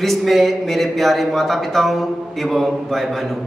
क्रिस्त में मेरे प्यारे माता पिताओं एवं भाई बहनों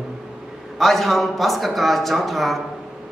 आज हम पास्का का चौथा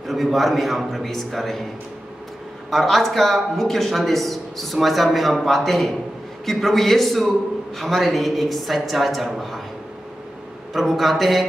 रविवार में हम प्रवेश कर रहे हैं। और आज का मुख्य संदेश सुसमाचार में हम पाते हैं कि प्रभु यीशु हमारे लिए एक सच्चा चरवाहा है। प्रभु कहते हैं,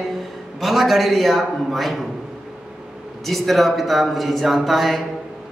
भला गड़ेरिया मैं हूँ, जिस तरह पिता मुझे जानता है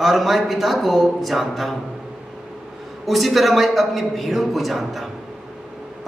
और मैं पिता को जानता हूँ, उसी तरह मैं अपनी भीड़ों को जानता हूँ।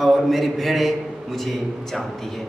और मेरी भेड़ें मुझे जानती है।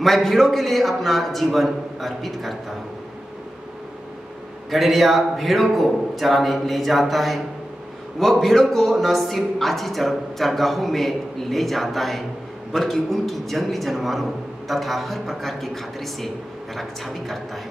मैं भीड़ों के लिए अपना जीवन अर्पित करता हूँ। गडेरिया भेड़ों को चराने ले जाता है। वह भेड़ों को न सिर्फ़ अच्छी चर, चरगाहों में ले जाता है, बल्कि उनकी जंगली जानवरों तथा हर प्रकार के खतरे से रक्षा भी करता है।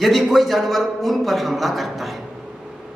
यदि कोई जानवर उन पर हमला करता है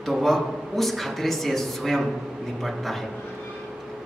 तो वह उस खतरे से स्वयं निपटता है।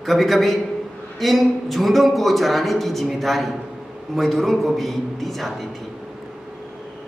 कभी कभी इन झुंडों को चराने की ज़िम्मेदारी मजदूरों को भी दी जाती थी।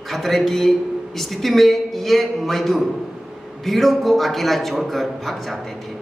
खतरे की स्थिति में ये मजदूर भीड़ों को अकेला छोड़कर भाग जाते थे।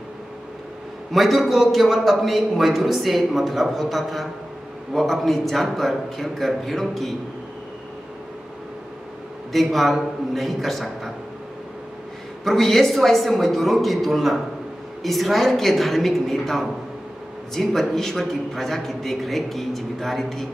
मजदूर को केवल अपनी मजदूर से मतलब होता था। वह अपनी जान पर खेलकर भीड़ों की देखभाल नहीं कर सकता। प्रभु यीशु ऐसे मजदूरों की तुलना इसराइल के धार्मिक नेताओं, जिन पर ईश्वर की प्रजा की देखरेख की ज़िम्मेदारी थी,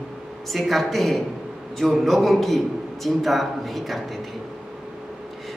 से करते हैं जो लोगों की चिंता नहीं करते थे।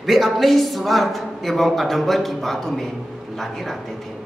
वे अपने ही स्वार्थ एवं अडंबर की बातों में लागे रहते थे।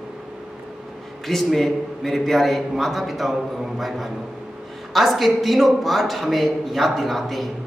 कृष्ण में, मेरे प्यारे माता पिताओं एवं भाई बहनों आज के तीनों पाठ हमें याद दिलाते हैं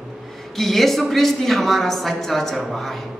कि यीशु क्रिस्त ही हमारा सच्चा चरवाहा है।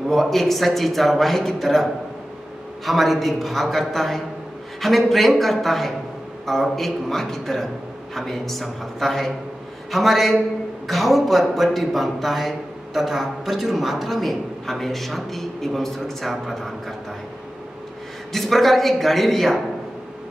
वह एक सच्चे चरवाहे की तरह हमारी देखभाल करता है, हमें प्रेम करता है और एक माँ की तरह हमें संभालता है। हमारे घावों पर पट्टी बांधता है तथा प्रचुर मात्रा में हमें शांति एवं सुरक्षा प्रदान करता है। जिस प्रकार एक गड़ेरिया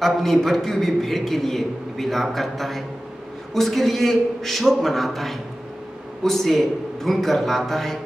अपनी भटकी हुई भीड़ के लिए विलाप करता है, उसके लिए शोक मनाता है उससे ढूंढ कर लाता है,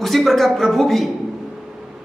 उसी प्रकार प्रभु भी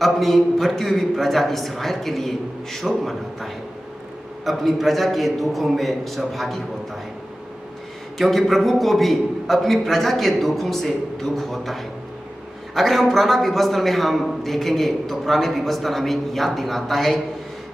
अपनी भटकी हुई प्रजा इसराइल के लिए शोक मनाता है। अपनी प्रजा के दुखों में सहभागी होता है। क्योंकि प्रभु को भी अपनी प्रजा के दुखों से दुख होता है। अगर हम पुराना विवस्था में हम देखेंगे तो पुराने विवस्था हमें याद दिलाता है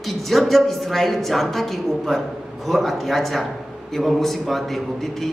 कि जब जब इसराइल जनता के ऊपर घोर अत्याचार एवं मुसीबतें होती थी,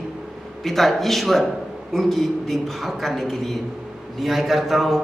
पिता ईश्वर उनकी देखभाल करने के लिए न्यायकर्ताओं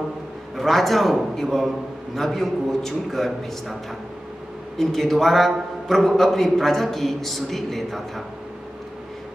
राजाओं एवं नबियों को चुनकर भेजता था। इनके द्वारा प्रभु अपनी प्रजा की सुधि लेता था।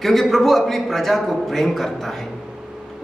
क्योंकि प्रभु अपनी प्रजा को प्रेम करता है,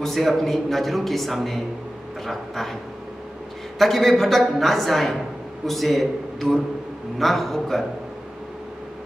उसे अपनी नज़रों के सामने रखता है, ताकि वे भटक ना जाएँ, उसे दूर ना होकर,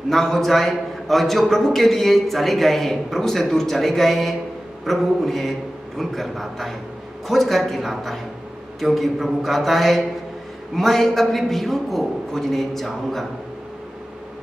ना हो जाए। और जो प्रभु के लिए चले गए हैं, प्रभु से दूर चले गए हैं, प्रभु उन्हें ढूंढ कर लाता है, खोज करके लाता है। क्योंकि प्रभु कहता है, मैं अपनी भीड़ों को खोजने जाऊँगा।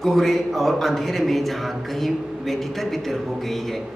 कोहरे और अंधेरे में जहाँ कहीं वे तितर बितर हो गई है,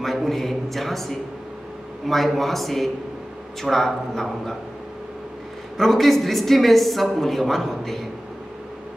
मैं उन्हें जहाँ से, मैं वहाँ से छुड़ा लाऊँगा। प्रभु की इस दृष्टि में सब मूल्यवान होते हैं,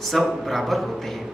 सब बराबर होते हैं।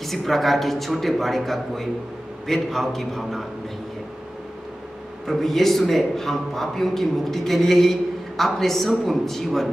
किसी प्रकार के छोटे बड़े का कोई भेदभाव की भावना नहीं है। प्रभु यीशु ने हम पापियों की मुक्ति के लिए ही अपने संपूर्ण जीवन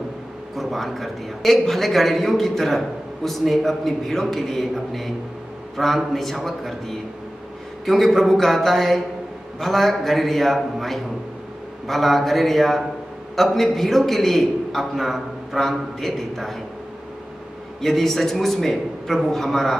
कुर्बान कर दिया। एक भले गड़ेरियों की तरह उसने अपनी भीड़ों के लिए अपने प्राण निछावर कर दिए। क्योंकि प्रभु कहता है, भला गड़ेरिया मैं हूँ। भला गड़ेरिया अपनी भीड़ों के लिए अपना प्राण दे देता है। यदि सचमुच में प्रभु हमारा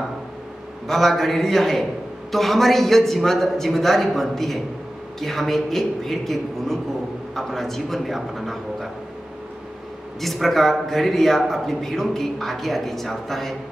भला गड़ेरिया है तो हमारी यह ज़िम्मेदारी बनती है कि हमें एक भीड़ के गुणों को अपना जीवन में अपनाना होगा। जिस प्रकार गड़ेरिया अपनी भीड़ों के आगे आगे चलता है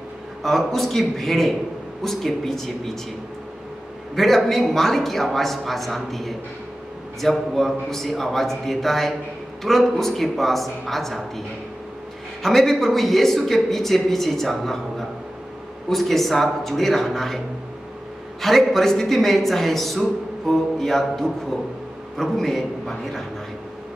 और उसकी भेड़ें उसके पीछे पीछे भेड़ अपनी मालिक की आवाज़ पहचानती है। जब वह उसे आवाज़ देता है, तुरंत उसके पास आ जाती है। हमें भी प्रभु यीशु के पीछे पीछे चलना होगा। उसके साथ जुड़े रहना है। हर एक परिस्थिति में चाहे सुख हो या दुख हो, प्रभु में बने रहना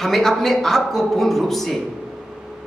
हमें अपने आप को पूर्ण रूप से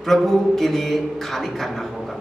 प्रभु के लिए खाली करना होगा।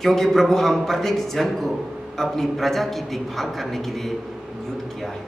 क्योंकि प्रभु हम प्रत्येक जन को अपनी प्रजा की देखभाल करने के लिए नियुक्त किया है।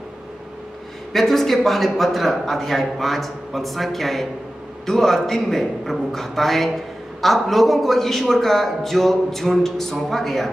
पेतरुस के पहले पत्र अध्याय पाँच पद संख्याएँ दो और तीन में प्रभु कहता है, आप लोगों को ईश्वर का जो झुंड सौंपा गया,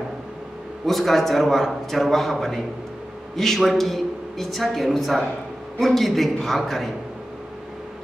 उसका चरवा, चरवाहा बने। ईश्वर की इच्छा के अनुसार उनकी देखभाल करें।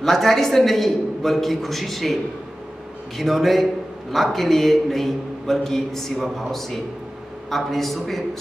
लाचारी से नहीं, बल्कि खुशी से, घिनौने लाभ के लिए नहीं, बल्कि सेवा भाव से। अपने सौंपे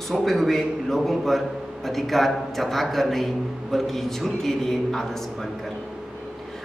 सौंपे हुए लोगों पर अधिकार जताकर नहीं, बल्कि झूठ के लिए आदर्श बनकर।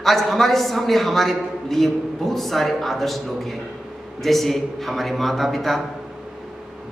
आज हमारे सामने, हमारे लिए बहुत सारे आदर्श लोग हैं, जैसे हमारे माता पिता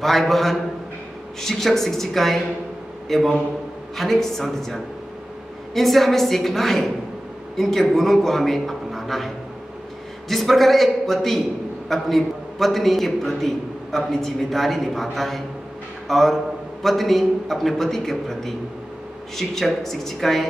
भाई बहन शिक्षक, शिक्षिकाएँ, एवं अनेक संत जन। इनसे हमें सीखना है इनके गुणों को हमें अपनाना है। जिस प्रकार एक पति अपनी पत्नी के प्रति अपनी ज़िम्मेदारी निभाता है और पत्नी अपने पति के प्रति शिक्षक, शिक्षिकाएँ,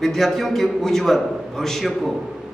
विद्यार्थियों के उज्जवल भविष्य को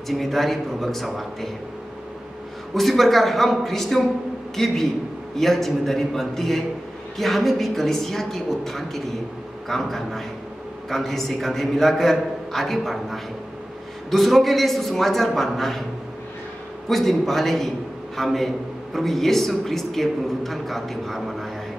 ज़िम्मेदारी पूर्वक संवारते हैं। उसी प्रकार हम क्रिस्तियों की भी यह ज़िम्मेदारी बनती है कि हमें भी कलिसिया के उत्थान के लिए काम करना है। कंधे से कंधे मिलाकर आगे बढ़ना है। दूसरों के लिए सुसमाचार बनना है। कुछ दिन पहले ही हमने प्रभु यीशु क्रिस्त के पुनरुत्थान का त्यौहार मनाया है।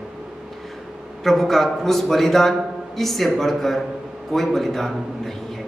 प्रभु का क्रूस बलिदान इससे बढ़कर कोई बलिदान नहीं है।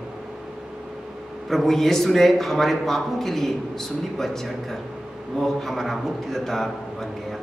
प्रभु यीशु ने हमारे पापों के लिए सूली पर चढ़कर वो हमारा मुक्तिदाता बन गया।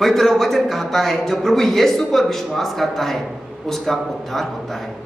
पवित्र वचन कहता है जो प्रभु यीशु पर विश्वास करता है, उसका उद्धार होता है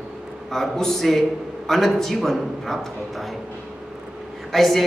और उससे अनंत जीवन प्राप्त होता है। ऐसे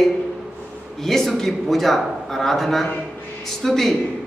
यीशु की पूजा, आराधना, स्तुति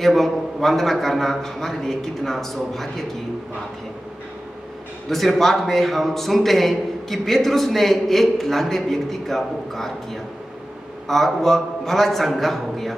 एवं वंदना करना हमारे लिए कितना सौभाग्य की बात है। दूसरे पाठ में हम सुनते हैं कि पेतरुस ने एक लांडे व्यक्ति का उपकार किया और वह भला चंगा हो गया।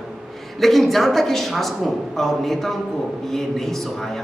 लेकिन जानता कि शासकों और नेताओं को ये नहीं सुहाया।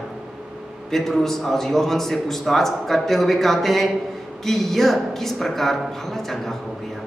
पेतरुस और योहन से पूछताछ करते हुए कहते हैं कि यह किस प्रकार भला चंगा हो गया?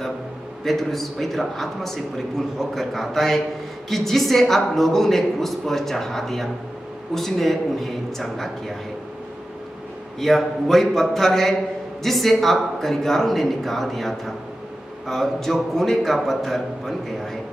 तब पेतरुस पवित्र आत्मा से परिपूर्ण होकर कहता है कि जिसे आप लोगों ने क्रूस पर चढ़ा दिया, उसने उन्हें चंगा किया है। यह वही पत्थर है जिससे आप कारीगरों ने निकाल दिया था और जो कोने का पत्थर बन गया है।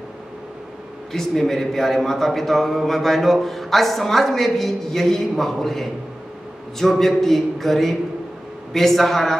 कृष्ण में मेरे प्यारे माता पिता बहनों आज समाज में भी यही माहौल है। जो व्यक्ति गरीब बेसहारा,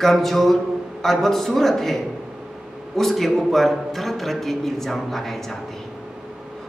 कमज़ोर और बदसूरत है। उसके ऊपर तरह तरह के इल्ज़ाम लगाए जाते हैं।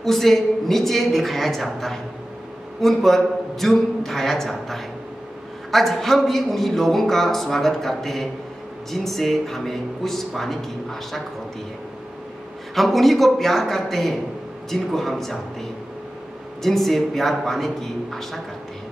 उसे नीचे दिखाया जाता है। उन पर जुम ढाया जाता है। आज हम भी उन्हीं लोगों का स्वागत करते हैं, जिनसे हमें कुछ पाने की आशा होती है। हम उन्हीं को प्यार करते हैं, जिनको हम चाहते हैं, जिनसे प्यार पाने की आशा करते हैं।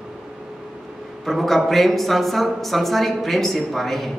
प्रभु का प्रेम संसार संसारिक प्रेम से पारे हैं।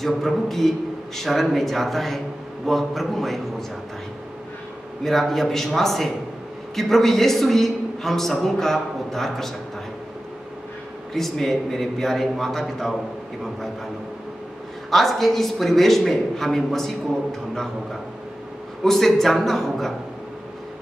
जो प्रभु की शरण में जाता है, वह प्रभुमय हो जाता है। मेरा यह विश्वास है कि प्रभु यीशु ही हम सबों का उद्धार कर सकता है। कृष्ण में मेरे प्यारे माता पिताओं एवं भाई बहनों आज के इस परिवेश में हमें मसीह को ढूंढना होगा, उससे जानना होगा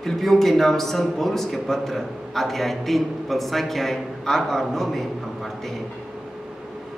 फिलिपियों के नाम संत पौलुस के पत्र, अध्याय तीन पद संख्याएँ आठ और नौ में हम पढ़ते हैं।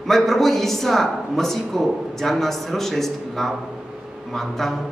मैं प्रभु ईसा मसीह को जानना सर्वश्रेष्ठ लाभ मानता हूँ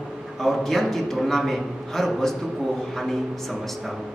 और ज्ञान की तुलना में हर वस्तु को हानि समझता हूँ।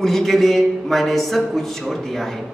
उन्हीं के लिए मैंने सब कुछ छोड़ दिया है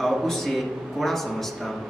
और उससे कोड़ा समझता हूँ,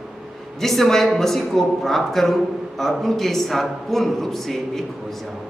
जिससे मैं मसीह को प्राप्त करूँ और उनके साथ पूर्ण रूप से एक हो जाऊँ।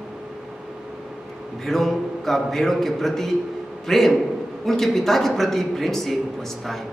भेड़ों का भेड़ों के प्रति प्रेम, उनके पिता के प्रति प्रेम से उपजता है।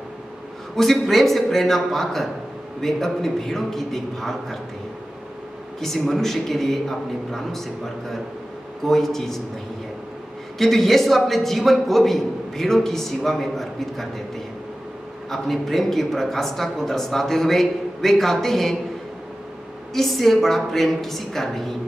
उसी प्रेम से प्रेरणा पाकर वे अपने भेड़ों की देखभाल करते हैं। किसी मनुष्य के लिए अपने प्राणों से बढ़कर कोई चीज़ नहीं है। किंतु यीशु अपने जीवन को भी भेड़ों की सेवा में अर्पित कर देते हैं। अपने प्रेम की प्रकाष्ठा को दर्शाते हुए वे कहते हैं, इससे बड़ा प्रेम किसी का नहीं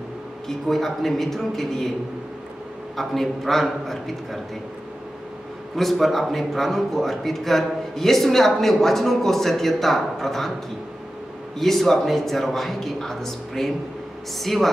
कि कोई अपने मित्रों के लिए अपने प्राण अर्पित कर दे। क्रूस पर अपने प्राणों को अर्पित कर यीशु ने अपने वचनों को सत्यता प्रदान की। यीशु अपने चरवाहे के आदर्श प्रेम, सेवा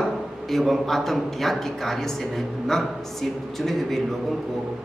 एवं आत्म त्याग के कार्य से न सिर्फ़ चुने हुए लोगों को,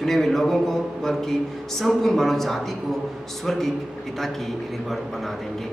चुने हुए लोगों को, बल्कि संपूर्ण मानव जाति को स्वर्गीय पिता की रिवर्ट बना देंगे।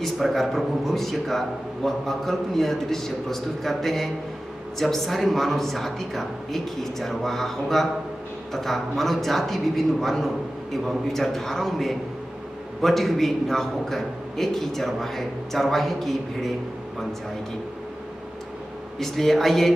इस प्रकार प्रभु भविष्य का वह अकल्पनीय दृश्य प्रस्तुत करते हैं। जब सारे मानव जाति का एक ही चरवाहा होगा तथा मानव जाति विभिन्न वर्णों एवं विचारधाराओं में बटी हुई न होकर एक ही चरवाहे चरवाहे की भेड़े बन जाएगी। इसलिए आइए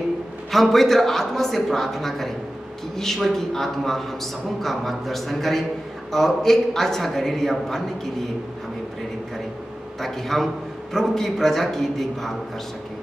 हम पवित्र आत्मा से प्रार्थना करें कि ईश्वर की आत्मा हम सबों का मार्गदर्शन करे और एक अच्छा गडेरिया बनने के लिए हमें प्रेरित करें ताकि हम प्रभु की प्रजा की देखभाल कर सकें।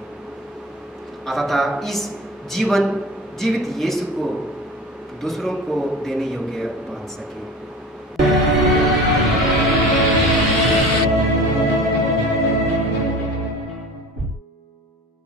अतः इस जीवन जीवित यीशु को दूसरों को देने योग्य बन सके।